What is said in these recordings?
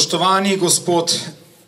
Spoštovani gospod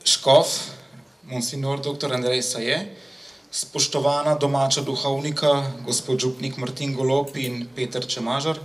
Škof, monsignor dr. Andrej Saje, spoštovana domača duhovnika, gospod župnik Martin Golop in Peter Čemažar,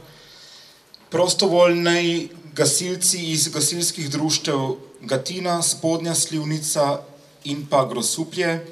prostovoljni gasilci iz gasilskih društev Gatina, Spodnja Slivnica in pa Grosuplje,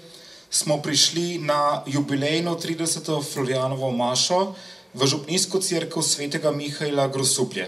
smo prišli na jubilejno 30. Florijanovo mašo v župnijsko crkvo svetega Mihajla Grosuplje.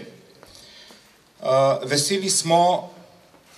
veseli smo,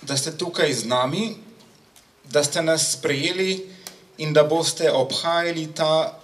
da ste tukaj z nami, da ste nas sprejeli in da boste obhajali ta,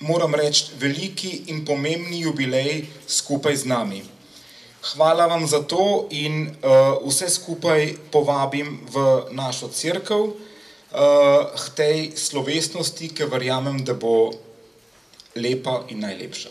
moram reči, veliki in pomembni jubilej skupaj z nami. Hvala vam za to in vse skupaj povabim v našo cerkev k tej slovesnosti, ki verjamem, da bo lepa in najlepša.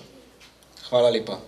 Hvala lepa.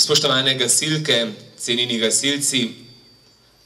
Spoštovane gasilke, cenjeni gasilci,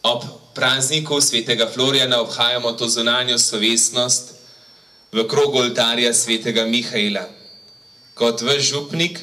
ob prazniku svetega Florijana obhajamo to zunanjo slovesnost v krogu oltarja svetega Mihaela. Kot vaš župnik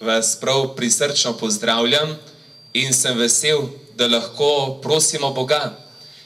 vas prav prisrčno pozdravljam in sem vesel, da lahko prosimo Boga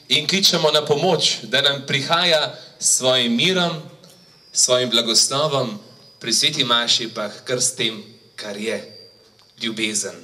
in kličemo na pomoč, da nam prihaja s svojim mirom, svojim blagoslovom, pri sveti maši pa kar s tem, kar je, ljubezen.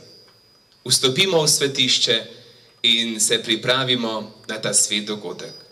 Vstopimo v svetišče in se pripravimo na ta sveti dogodek.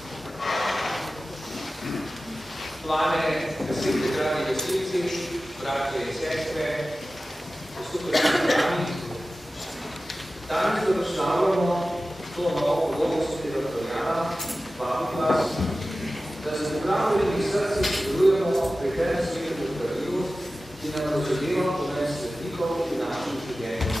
nerazumljivo pomen svetnikov v našem življenju.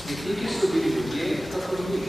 Svetniki so bili ljudje, kakor mi.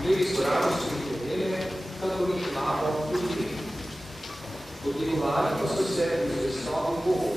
Imeli so radost in probleme, kakor jih imamo tudi. Podjegovali pa so se v zvestovi Bogu.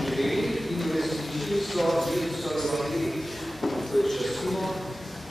Živeli in uresničili so Jezusa Evangelij. To je častimo,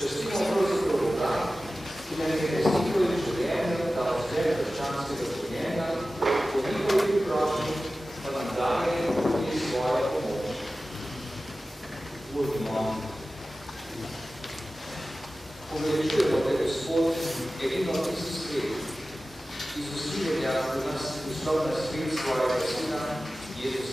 častimo pravzaprav Boga, ki nam je resnico in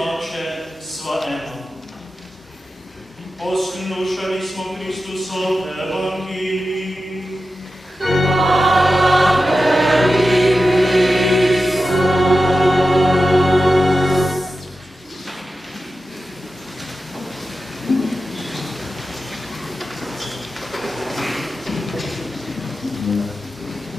noće svajemo. Poslušali smo Hristusov evangelij,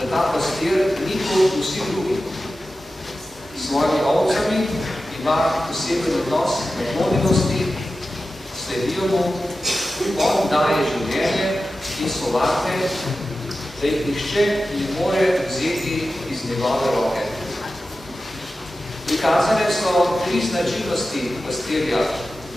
da ta pastir ni kot vsi drugi. S svojimi ovcami ima poseben odnos naklonjenosti, sledijo mu, on daje življenje in solate, da jih nihče ne more vzeti iz njegove roke. Prikazane so tri značilnosti pastirja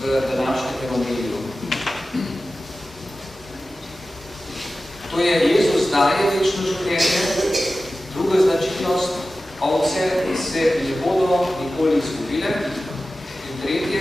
v današnjem evangeliju. To je Jezus daje večno življenje, druga značilnost, ovce se ne bodo nikoli izgubile in tretje,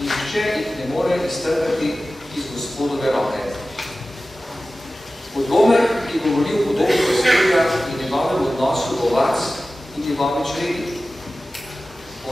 nihče jih ne more iztrgati iz gospodove roke. Podomer, ki govori o podobi pastirja in njegovem odnosu do vas in njegovi čredi.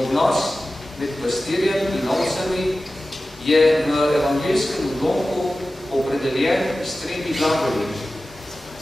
Odnos med pastirjem in ovcami je v evangelskem odlomku opredeljen s tremi glagoli.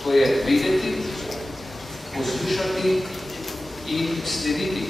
To je videti, poslušati in slediti.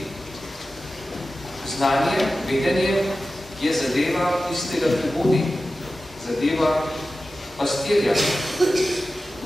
Znanje, vedenje je zadeva tistega, ki bodi, zadeva pastirja.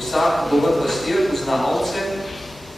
Vsak dober pastir pozna ovce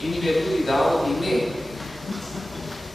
in jim je tudi dal ime.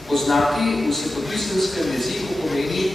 Poznati v svetopisenskem jeziku pomeni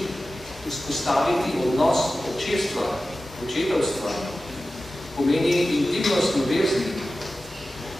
vzpostaviti odnos občestva, očetovstva, pomeni intimnost ljubezni,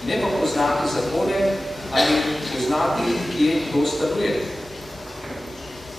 ne pa poznati zakone ali poznati, kje to stanuje.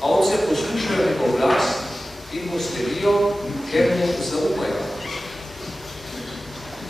Ovce poslušajo njegov glas in mu sledijo, ker mu zaupajo.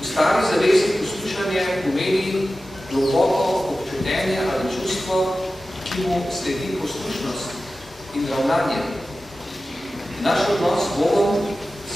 V stari zavesti poslušanje pomeni globoko občutenje ali čustvo, ki mu sledi poslušnost in ravnanje. Naš odnos s Bogom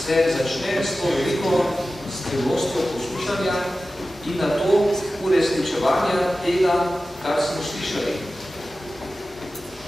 se začne s to veliko strelostjo poslušanja in na to uresničevanja tega, kar smo slišali.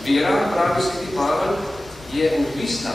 Vera, pravi sveti Pavel, je odvisna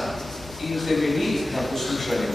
in temelji na poslušanju.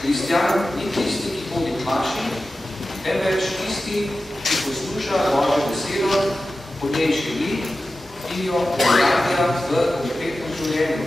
Kristjan ni tisti, ki hodi k maši, temveč tisti, ki posluša Božjo besedo, po njej živi in jo uveljavlja v konkretnem življenju.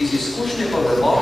Iz izkušnje pa vemo,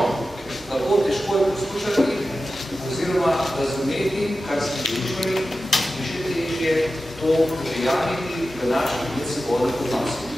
kako težko je poslušati oziroma razumeti, kar smo slišali, in še težje to prijaviti v naših medsebojnih odnosih.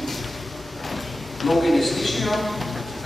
Mnogi ne slišijo,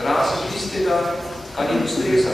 razen tistega, kar jim ustreza.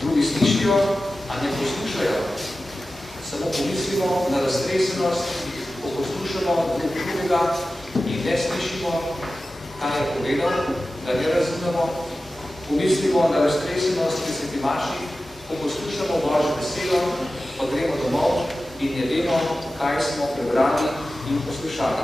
Drugi slišijo, a ne poslušajo. Samo pomislimo na raztresenost, ko poslušamo drug drugega in ne slišimo, kaj je povedal, da ne razumemo. Pomislimo na raztresenost, ki se ti maši, ko poslušamo Božjo besedo, pa gremo domov in ne vemo, kaj smo prebrali in poslušali.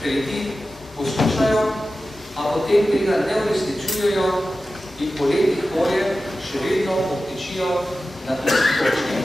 Tretji poslušajo, a potem tega ne uresničujejo in po letih hoje še vedno obtičijo na isti točki.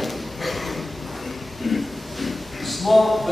Smo v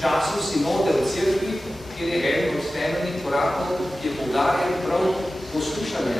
času sinode v cerkvi, kjer je eden od temeljnih korakov, ki je poudarjen prav poslušanje,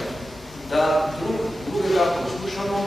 da drug, drugega poslušamo,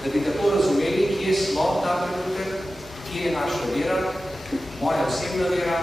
da bi tako razumeli, kje smo ta trenutek, kje je naša vera, moja osebna vera,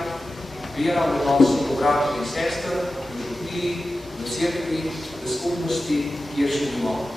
vera v odnosu do bratov in sester, v župniji, v cerkvi, v skupnosti, kjer živimo.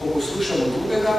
Ko poslušamo drugega,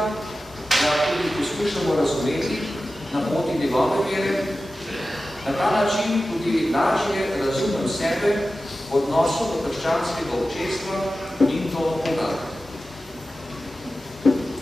da tudi poslušamo razumeti na poti njegove vere, na ta način tudi lažje razumem sebe v odnosu do krščanskega občestva in do Boga.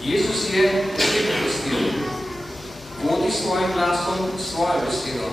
Jezus je posebno vestil, vodi svojim glasom svojo besedo,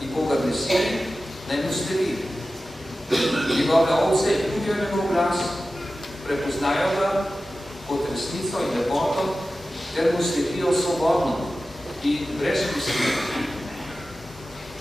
nikogar ne sili, ne mu sledi. Njegove ovce ljubijo njegov glas, prepoznajo ga kot resnico in lepoto, ter mu sledijo svobodno in brez prisile.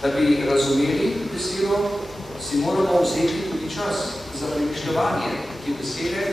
Da bi razumeli besedo, si moramo vzeti tudi čas za premišljevanje te besede,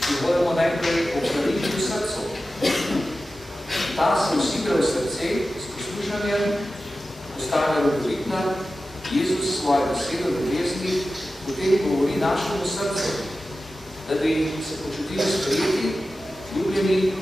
ki moramo najprej obdariti v srcu. Ta se usigra v srce s poslušanjem, postane rodovitna, Jezus svoje besedo v ljubezni potem govori našemu srcu, da bi se počutili sprejeti, ljubljeni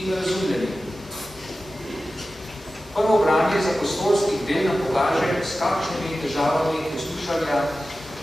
in razumljeni. Prvo branje apostolskih del nam pokaže, s kakšnimi težavami poslušanja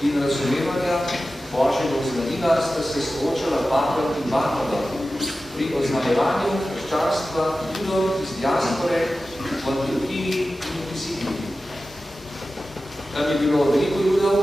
in razumevanja Božjega oznanila sta se soočala Pavel in Barnaba pri oznamevanju krščanstva judov iz diaspore v Antiochiji in v Pisidiji. Tam je bilo veliko judov,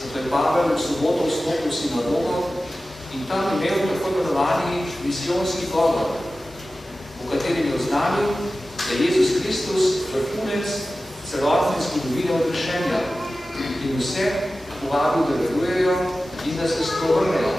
zato je Pavel v soboto vstopil v sinagogo in tam imel tako imenovani misijonski govor, v katerem je oznanil, da je Jezus Kristus vrhunec celotne zgodovine odrešenja in vse povabil, da verujejo in da se sprovrnejo.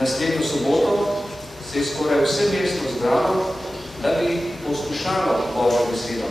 Naslednjo soboto se je skoraj vse mesto zbralo, da bi poslušalo Božjo besedo.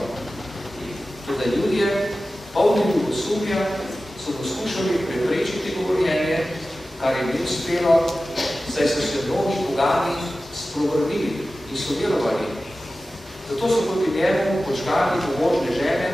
Tudi ljudje, polni ljubosumja, so poskušali preprečiti govorjenje, kar je bil uspelo, saj so se mnogi pogani sprovrnili in so verovali. Zato so proti njemu počkali pobožne žene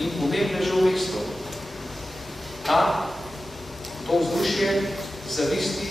in pomembneže v mesto. Ta, to vzdušje, zavisti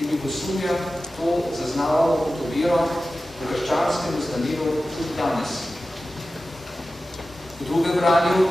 in ljubosumja, to zaznavamo kot oviro v krščanskem znanilu tudi danes. V drugem branju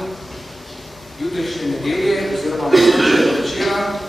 jutrišnje nedelje oziroma nedelje večera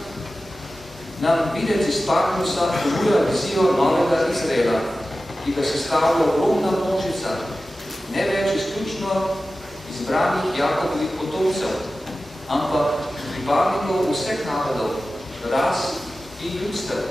nam videc iz ponuja vizijo novega Izraela, ki ga sestavlja ogromna množica, ne več izključno izbranih Jakobovih potomcev, ampak pripadnikov vseh narodov, ras in ljudstev.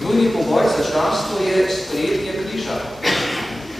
Nujni pogoj za članstvo je sprejetje križa,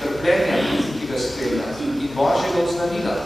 trpljenja, ki ga spremlja, in Božjega oznanila.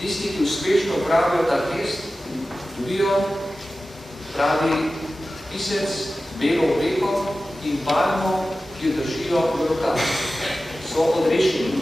Tisti, ki uspešno upravijo ta test, dobijo, pravi pisec, belo obleko in palmo, ki jo držijo v rokah. So odrešeni,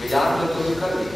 veljavne tudi krvi.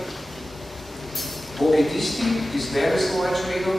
Bog je tisti, ki zbere svoje čredo,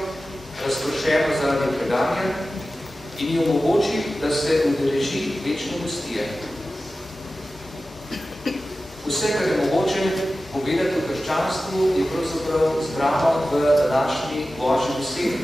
razprošeno zaradi predanja in ji omogoči, da se udeleži večno gostije. Vse, kar je mogoče povedati v krščanstvu, je pravzaprav zbrano v današnji Božji besedi.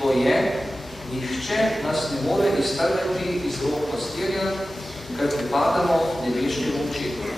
To je, nihče nas ne more iztrgati iz rok pastirja, ker pripadamo nebeškemu očetu.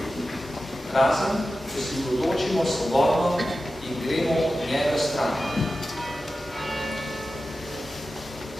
Razen, če se odločimo svobodno in gremo od njega stran.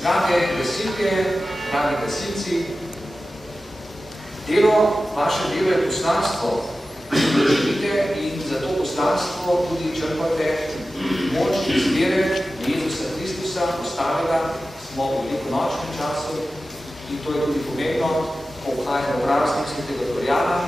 Drage gasilke, dragi gasilci, delo, vaše delo je poslanstvo, ki želite in za to poslanstvo tudi črpate moč izbire Jezusa Kristusa, ostalega smo v veliko nočnem času in to je tudi pomembno, vhajamo v praznik svetega Floriana,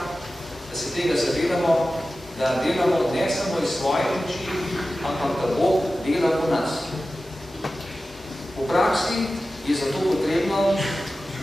da se tega zavedamo, da delamo ne samo iz svoje moči, ampak da Bog dela po nas. V praksi je zato potrebno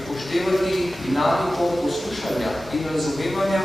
upoštevati dinamiko poslušanja in razumevanja,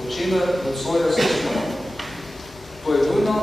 o čemer nocoj različamo. To je nujno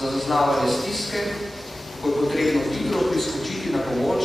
za zaznavanje stiske, ko je potrebno hitro priskočiti na pomoč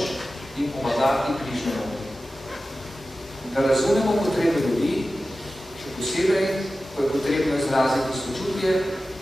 in pomagati bližnjemu. Da razumemo potrebe ljudi, še posebej, ko je potrebno izraziti sočutje,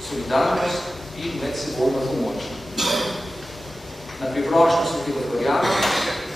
solidarnost in medsebojno pomoč. Na priprošnjo svetega Floriana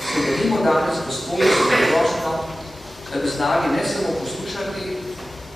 se modimo danes gospodu za priprošnjo, da bi znali ne samo poslušati,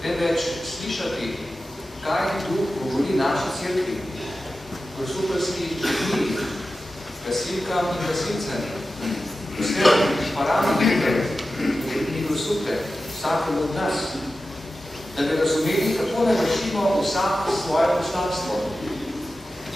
temveč slišati kaj duh govori naši crkvi, grosupeljski dni, gasilkam in gasilcem, vse parametre in grosupe, vsakemu od nas, da bi razumeli, kako ne vršimo vsak svoje poslanstvo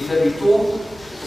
in da bi to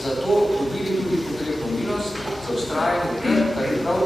zato dobili tudi potrebno milost za ustrajanje v tem, kar je prav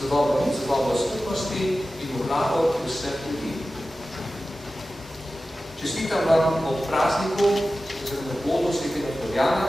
za dobro, za dobro skupnosti in v glavo vseh ljudi. Čestitam vam ob prazniku, za bodo svetega Floriana,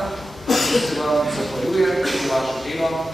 da se vam zahvaljujem za vaše delo,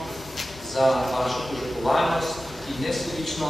za vašo požrtovalnost in neslično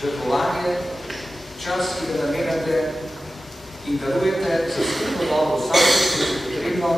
žrtvovanje, čas, ki ga namenjate in darujete za skupno dobro vsako, ki je potrebno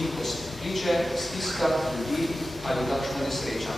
in ko se kliče stiska ljudi ali kakšna nesreča.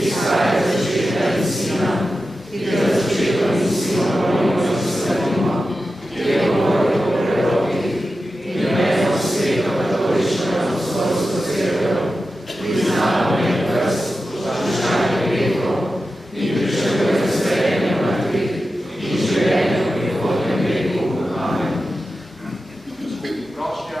Skupni prošnja,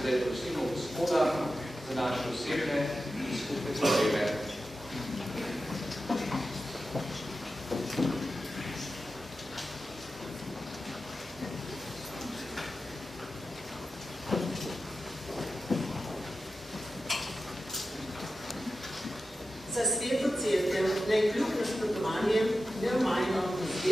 zdaj prosimo gospoda za naše osebne in skupne potrebe.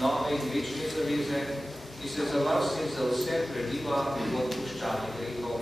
nove in večne zaveze, ki se za vas in za vse preliva v odpuščanje grehov.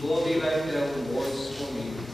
To delajte v moj spomin.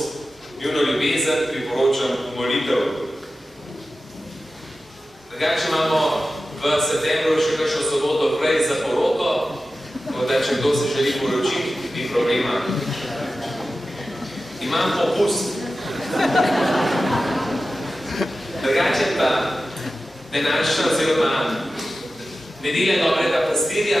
Pastirja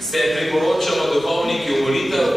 se priporočamo duhovniki v molitev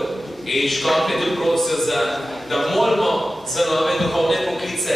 in škofje tudi prosijo, za, da molimo za nove duhovne poklice.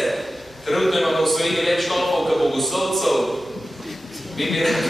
Trenutno imamo v Sloveniji več škofov, kot bogoslovcev, mi bi radi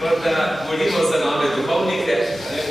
Tako da molimo za nove duhovnike. Ne,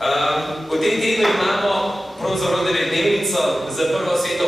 um, v tem tednu imamo pravzaprav devetdnevnico za prvo sveto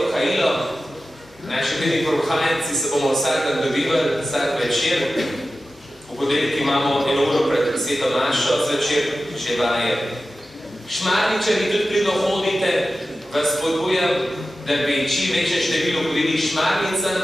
Hailo. Naši bili prohajenci se bomo vsak dan dobivali, vsak večer. V podelki imamo eno uro pred sveto našo, zvečer še vaje. Šmarničari tudi pridno hodite, vas spodbujam, da bi čim večje število hodili šmarnicam,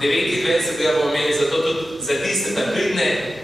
29. bomo imeli zato tudi za tiste tam pridne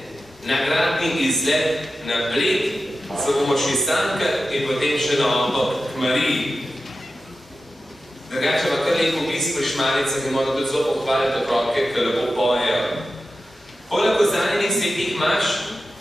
nagradni izlet na Bled, se bomo šli stankat in potem še na otok k Mariji. Drugače pa kar lep obisk pri šmaricah in moram tudi zelo pohvaliti otroke, ki lepo pojejo. Poleg ozanjenih svetih maš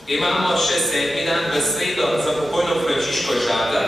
imamo še sedmi dan v sredo za pokojno Frančiško Žadar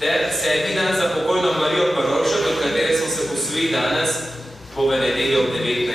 ter sedmi dan za pokojno Marijo Parošek, od katere smo se posvojili danes po v nedeljo ob 19.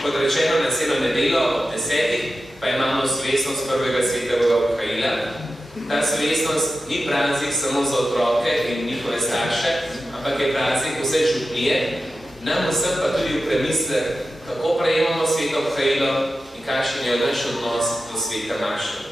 Kot rečeno, na sedem nedeljo ob 10. pa imamo slovesnost prvega svetega Obhajila. Ta slovesnost ni praznik samo za otroke in njihove starše, ampak je praznik vse župnije, nam vsem pa tudi v premislek, kako prejemamo sveto Obhajilo in kakšen je naš odnos do sveta naše.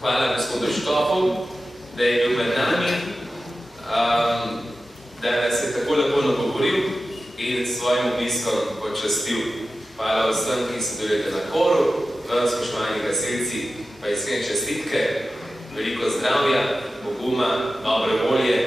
Hvala gospodu Štofu, da je bil med nami, um, da nas je tako lepo nagovoril in svojim obiskom počastil. Hvala vsem, ki sodelujete na koru, vam spoštovani gasilci, pa iskrene čestitke, veliko zdravja, poguma, dobre volje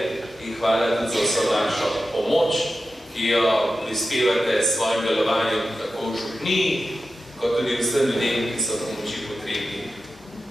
in hvala tudi za vso vašo pomoč, ki jo prispevate s svojim delovanjem tako v župniji, kot tudi vsem ljudem, ki so pomoči potrebni.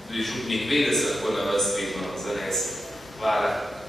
Tudi župnik ve, da se lahko na vas vedno zanese. Hvala.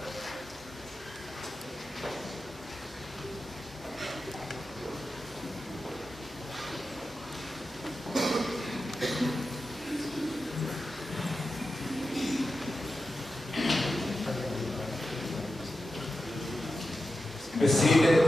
Besede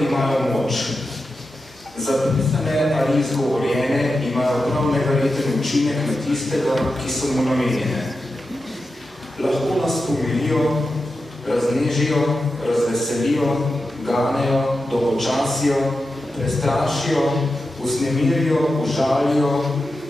imajo moč. Zapisane ali izgovorjene imajo prav neverjeten učinek na tistega, ki so mu namenjene. Lahko nas pomirijo, raznežijo, razveselijo, ganejo, dolgočasijo, prestrašijo, usnemirijo, užalijo,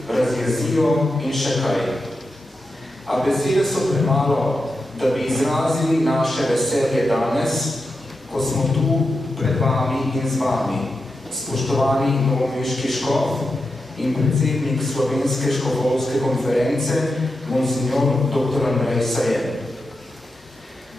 razjezijo in še kaj. A besede so premalo, da bi izrazili naše veselje danes, ko smo tu pred vami in z vami, spoštovani novomeški škof in predsednik Slovenske škofovske konference, monsignor dr. Andrej Saje.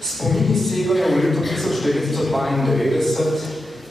Spomini segajo v letu 1992,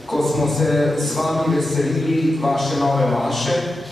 ko smo se z vami veselili vaše nove maše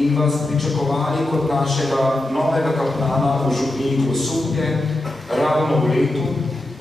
in vas pričakovali kot našega novega kaplana v župniji Kosupje, ravno v letu,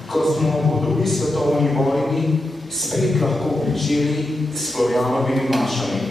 ko smo po drugi svetovni vojni spet lahko pričeli s Florianovimi mašami.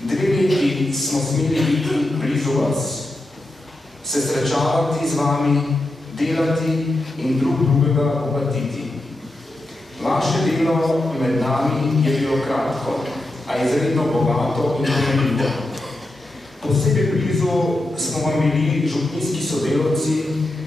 Dve leti smo smeli biti blizu vas, se srečavati z vami, delati in drug drugega obatiti. Vaše delo med nami je bilo kratko, a izredno bogato in pomenljivo. Posebej blizu smo vam bili župnijski sodelovci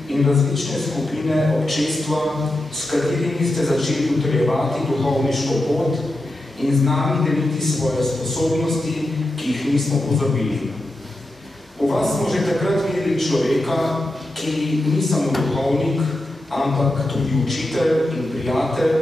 in različne skupine občestva, s katerimi ste začeli utrjevati duhovniško pot in z nami deliti svoje sposobnosti, ki jih nismo pozabili. V vas smo že takrat videli človeka, ki ni samo duhovnik, ampak tudi učitelj in prijatelj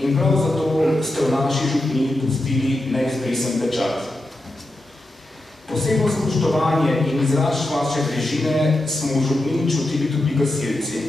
in prav zato ste v naši župniji pustili neizbrisen pečat. Posebno spoštovanje in izraž vaše bližine smo v župniji čutili tudi gasilci.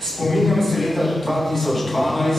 Spominjam se leta 2012,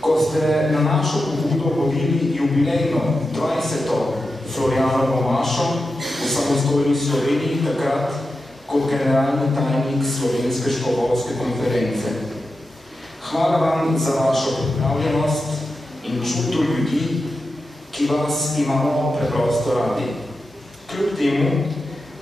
ko ste na našo pobudo vodili jubilejno 20. Florianovo mašo v samostojni Sloveniji takrat kot generalni tajnik Slovenske školovske konference. Hvala vam za vašo pripravljenost in čuto ljudi, ki vas imamo preprosto radi. Kljub temu,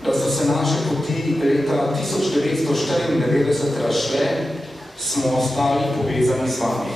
da so se naše poti leta 1994 razšle, smo ostali povezani z vami.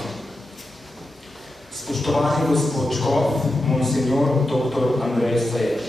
Spoštovani gospod Škof, monsignor dr. Andrej Sajet.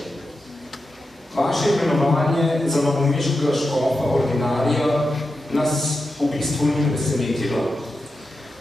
Vaše imenovanje za novomeškega škofa ordinarija nas v bistvu ni presenetilo.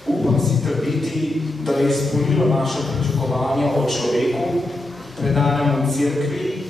Upam si trditi, da je izpolnilo naše pričakovanja o človeku, predanemu cerkvi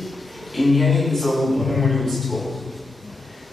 in njej zaupnemu ljudstvu.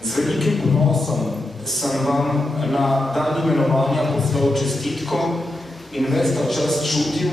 Z velikim ponosom sem vam na dan imenovanja poslal čestitko in ves ta čas čutil,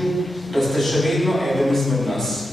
da ste še vedno eden izmed nas.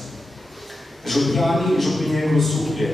Župljani župnije Grosuplje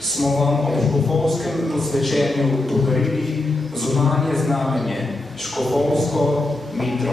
smo vam ob škofovskem posvečenju podarili zunanje znamenje, škofovsko mitro.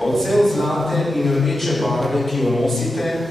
Odsev zlate in rdeče barve, ki jo nosite,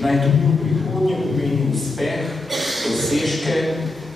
naj tudi v prihodnje pomeni uspeh, dosežke,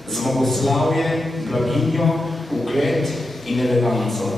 zmagoslavje, blaginjo, ugled in eleganco.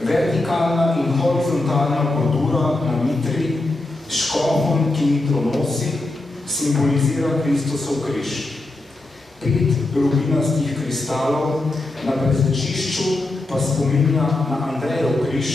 Vertikalna in horizontalna bordura na mitri, škofom, ki mitro nosi, simbolizira Kristusov križ. Pet rubinastih kristalov na presečišču pa spominja na Andrejev križ,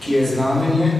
ki je znamenje,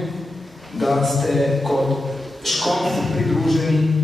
da ste kot škof pridruženi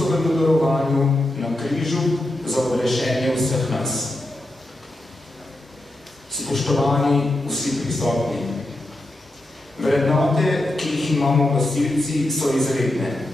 Kristusovemu darovanju na križu za odrešenje vseh nas. Spoštovani vsi prisotni, vrednote, ki jih imamo gasilci, so izredne.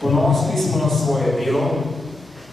Ponosni smo na svoje delo,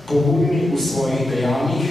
pogumni v svojih dejanjih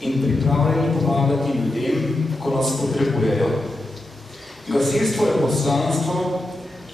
in pripravljeni pomagati ljudem, ko nas potrebujejo. Gasilstvo je poslanstvo,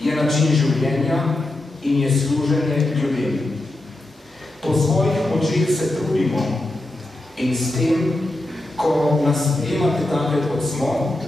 je način življenja in je služenje ljudem. Po svojih močeh se trudimo in s tem, ko nas sprejemate take, kot smo,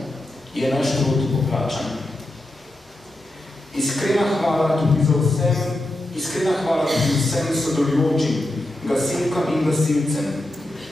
je naš trud poplačan. Iskrena hvala tudi za vsem, iskrena hvala tudi vsem sodelujočim, gasilkam in gasilcem,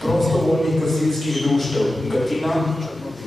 prostovoljnih gasilskih društev, Gatina,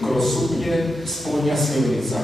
Grosuplje, Spodnja Slivnica,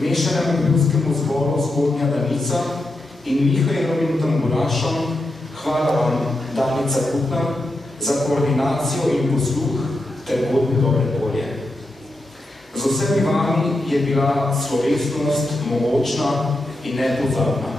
mešanemu ljudskemu zboru Spodnja Danica in Mihajlovim tamburašom, hvala vam, Danica Kutnar, za koordinacijo in posluh ter godne dobre polje. Z vsemi vami je bila slovesnost mogočna in nepozabna.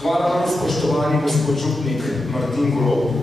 Hvala vam, spoštovani gospod župnik Martin Golob,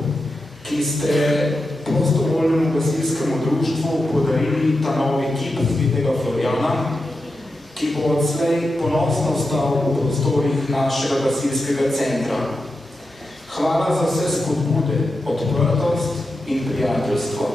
ki ste prostovoljnemu gasilskemu društvu podarili ta novi kip Svetega Floriana, ki bo odslej ponosno stal v prostorih našega gasilskega centra. Hvala za vse spodbude, odprtost in prijateljstvo.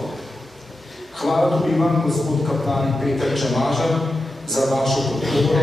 Hvala tudi vam, gospod kaplan Peter Čemaža, za vašo podporo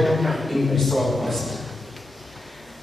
in prisotnost.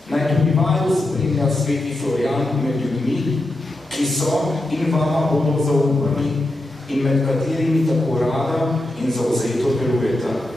Naj tudi vaju spremlja sveti Florian med ljudmi, ki so in vama bodo zaupani in med katerimi tako rada in zauzeto delujeta.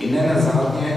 In ne nazadnje,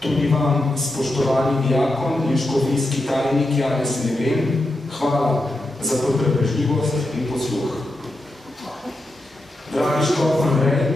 tudi vam, spoštovani dijakon in škofijski tajnik Janez Neven, hvala za potrpežljivost in posluh. Dragi škof Andrej,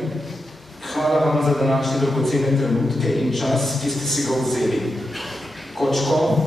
hvala vam za današnje dragocene trenutke in čas, ki ste si ga vzeli. Kot škof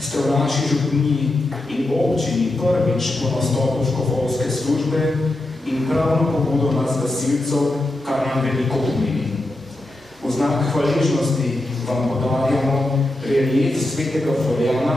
ste v naši župniji in občini prvič po nastopu škofovske službe in pravno pobudo nas gasilcev, kar nam veliko pomeni znak hvaležnosti vam podarjamo relief svetega Floriana,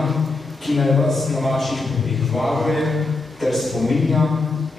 ki naj vas na vaših poteh varuje ter spominja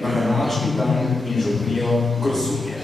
na današnji dan in župljijo grosuje.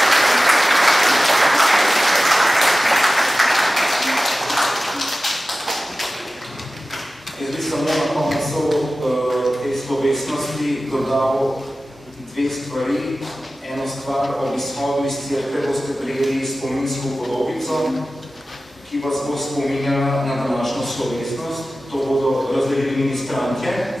ki vas bo spominjala na današnjo slovesnost, to bodo razdelili ministrantje.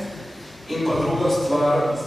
In pa druga stvar, eh,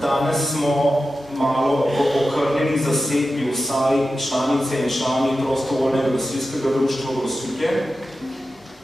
danes smo malo v okrnjeni zasedbi vsaj članice in člani prostovoljnega gasilskega društva Grosuplje,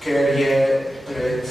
ker je pred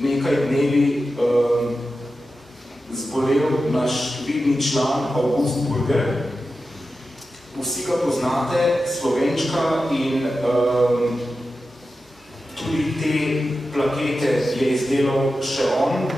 nekaj dnevi um, zbolel naš vidni član August Burger, vsi ga poznate, slovenčka in um, tudi te plakete je izdelal še on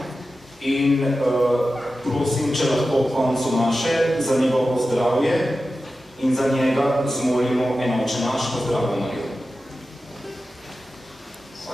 in uh, prosim, če lahko ob koncu naše za njegovo zdravje in za njega zmolimo enoče naš, pozdravljamo Marijo.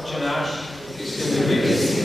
Oče naš, ki si v nebesih,